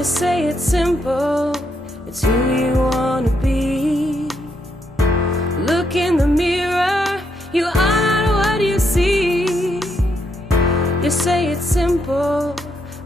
You say it's simple, it's who you wanna be. Look in the mirror, you are what you see. You say it's simple,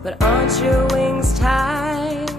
but aren't your wings tied?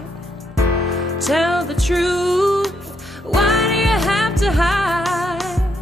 Tell the truth, why do you have to hide?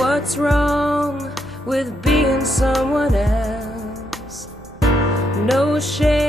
What's wrong with being someone else? No shame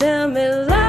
Tell me lies.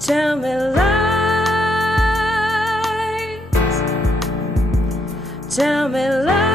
Tell me lies. Tell me lies.